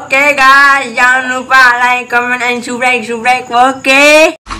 Oke guys, jangan lupa like, comment, and subscribe, subscribe. Oke.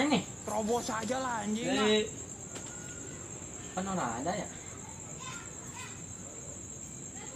Mana ini? Terobos aja lah anjing. Beli. Kan orang ada ya?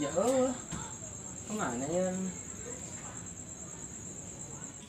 Ya Allah. Ke mana ya?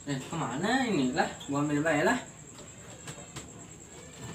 Eh, ke mana ini lah? Gua ambil baik lah.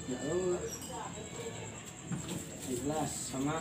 Ya Allah. 13 sama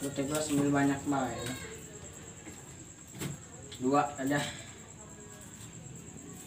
lu 13 ambil banyak baik. Dua ada.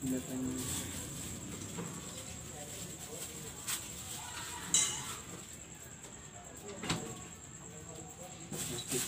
Udah kan.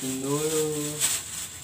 Masukin dulu.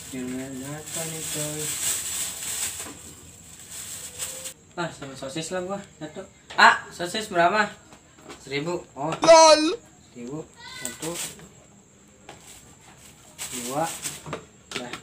Gimana itu? Ah, sama sosis lah gua satu. Ah, sosis berapa? Seribu. Oh, LOL. seribu. Satu. Dua. Dah.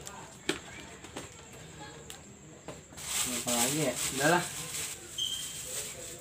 Apa lagi ya? Udah lah.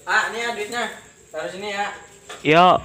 Ah, ini ya duitnya. Taruh sini ya. Yo,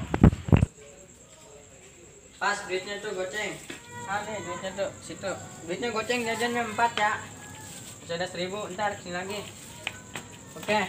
Pas duitnya tuh goceng. Ah duitnya tuh situ. Duitnya goceng jajannya empat ya. Masih ada seribu. Ntar sini lagi. Oke.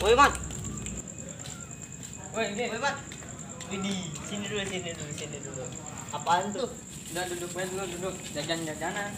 woi mat, Woi, ini. woi mat. Widih, sini dulu, sini dulu, sini dulu. Apaan tuh? Udah duduk aja dulu duduk. Jajan-jajanan.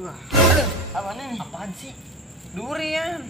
Wah, Apaan nih? apaan sih? Durian.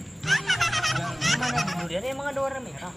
Gimana durian emang ada warna merah?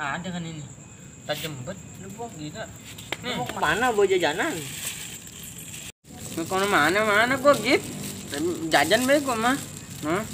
Ada kan ini. Tajam bet. Lu bong gila. Lu Nih. mau ke mana bawa jajanan? Kono mana mana gua gip. Jajan be gua mah. Nah.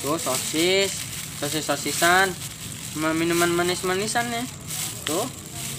Tuh sosis, sosis sosisan, sama minuman manis manisan ya. Tuh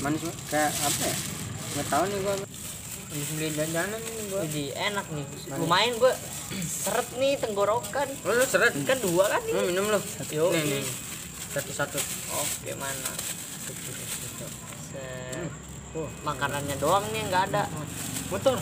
manis kayak apa ya? Nggak tahu nih gua. Habis beli jajanan gua. Widih, enak nih. Lumayan gua seret nih tenggorokan. Oh, lu seret. Kan dua kan Lu nih. minum lu. Yo, nih, nih. Satu-satu. Oke, mana? Set. Oh, makanannya doang nih nggak ada. Motor.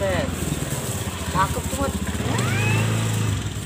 Set. Cakep tuh, Mat.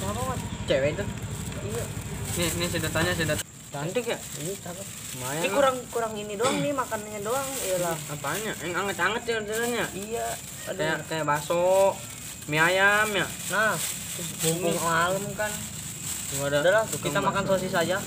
Mat. Cewek itu. Iya. Nih, nih sedotannya sedot. Cantik ya? Ini cakep. Lumayan. Ini lah. kurang kurang ini doang nih makanannya doang. Iyalah. Apanya? Yang anget-anget ya orderannya. Iya. Kayak Aduh. kayak bakso, mie ayam ya. Nah, mumpung malam kan. Gua ada. Udah lah, kita makan sosis aja.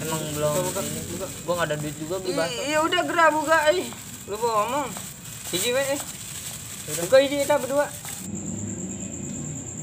Emang belum. Buka, buka. Gua nggak ada duit juga beli bakso. Iya udah gerak buka eh. Lu mau ngomong. Hiji we eh. Buka hiji kita berdua.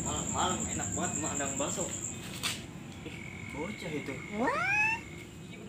Malam, malam enak banget mandang bakso. Bocah itu. Hiji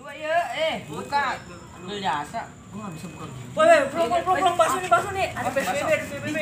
berdua ya eh. Buka. Lu jasa. Gua nggak bisa buka. Woi, belum bakso nih nih. Ada PSBB, ada PSBB.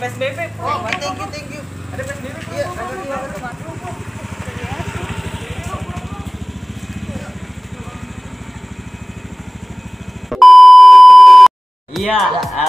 PSBB. Oh, thank you, thank you. Ada PSBB. Iya, Iya,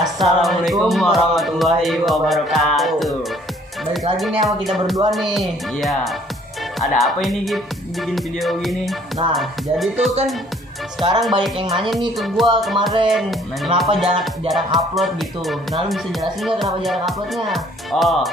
assalamualaikum warahmatullahi wabarakatuh. Balik lagi nih sama kita berdua nih. Iya, ada apa ini Gip bikin video gini? Nah, jadi tuh kan sekarang banyak yang nanya nih ke gua kemarin Nanya. kenapa jarang jarang upload gitu. Nah, lu bisa jelasin nggak kenapa jarang uploadnya? Oh,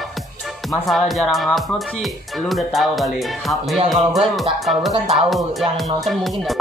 masalah jarang upload sih, lu udah tahu kali. HP Iya, kalau gua ta- kalau gua kan tahu, yang nonton mungkin nggak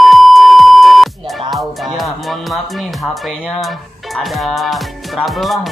nggak tahu kan. Iya, mohon maaf nih, HP-nya ada trouble lah.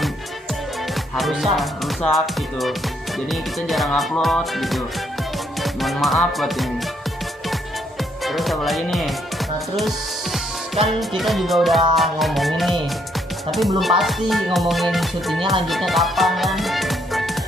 Harusnya rusak gitu. Jadi kita jarang upload gitu. Mohon maaf buat ini. Terus apa lagi nih? Nah, terus kan kita juga udah ngomongin nih, tapi belum pasti ngomongin syutingnya lanjutnya kapan kan?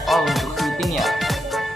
Oh, untuk syuting ya?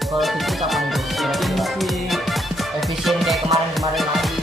Kalau syuting kapan tuh? Syuting Kira-kira sih efisien kayak kemarin-kemarin lagi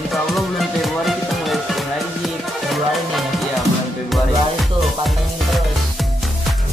Insya Allah bulan Februari kita mulai syuting lagi. Februari nih. Iya, bulan Februari. Februari tuh pantengin terus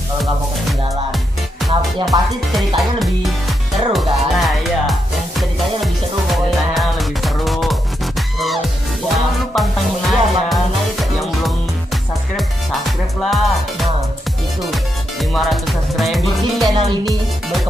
kalau nggak mau ketinggalan. Nah, yang pasti ceritanya lebih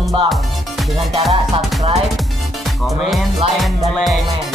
berkembang. Dengan cara subscribe komen like and dan like. komen.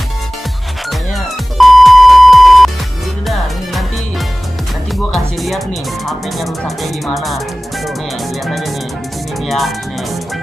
Pokoknya gitu dah nanti nanti gua kasih lihat nih HP-nya rusaknya gimana. Nih lihat aja nih di sini nih ya nih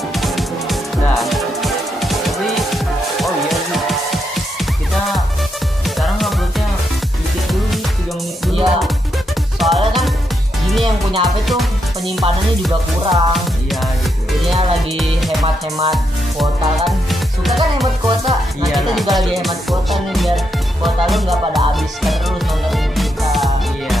penyimpanannya juga kurang. Iya gitu. Jadinya lagi hemat-hemat kuota kan. Suka kan hemat kuota? Nah Iyalah. kita juga lagi hemat kuota nih biar kuota lu nggak pada habis terus nonton kita. Iya.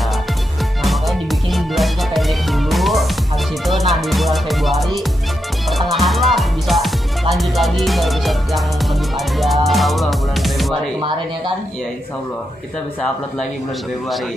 Nah makanya dibikin durasinya pendek dulu. Habis itu nah di bulan Februari pertengahan lah bisa lanjut lagi ke episode yang lebih panjang. Insya Allah bulan Bulan Februari. Kemarin ya kan? Iya insya Allah. Kita bisa upload lagi bulan Februari.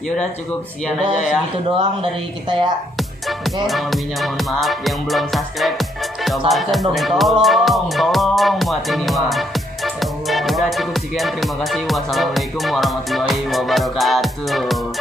Yaudah cukup sekian Udah, aja ya. segitu doang dari kita ya oke Kurang lebihnya mohon maaf yang belum subscribe. Coba Subscribe dong, tolong. tolong buat ini mah. ya Allah Udah cukup sekian terima kasih. Wassalamualaikum warahmatullahi wabarakatuh.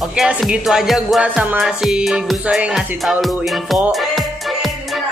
Oke, segitu aja gua sama si Gusoy ngasih tahu lu info.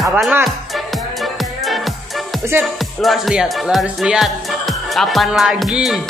Apaan, Mat? Buset, lu harus lihat, lu harus lihat kapan lagi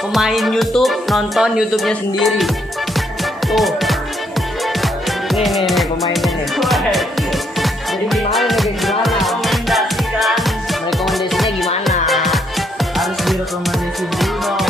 pemain YouTube nonton YouTube-nya sendiri. Tuh. Nih, nih, nih pemainnya nih. Jadi gimana nih, gimana? Rekomendasikan Rekomendasinya gimana? harus direkomendasi dulu dong.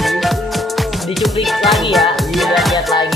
Gitu. Dicuplik lagi ya, biar lihat lagi